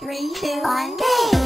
Three, two, one, go!